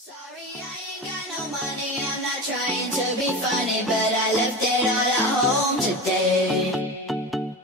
Sorry, I ain't got no money. I'm not trying to be funny, but I left it all at home today.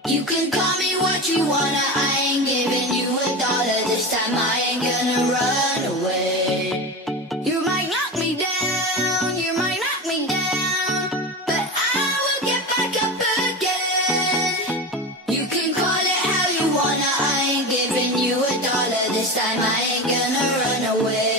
You can call me what you wanna. I ain't giving you a dollar this time. I ain't gonna run away. You might knock me down, you might knock me down, but I will get back up again. You can call it how you wanna. I ain't giving you a dollar this time. I ain't gonna run away.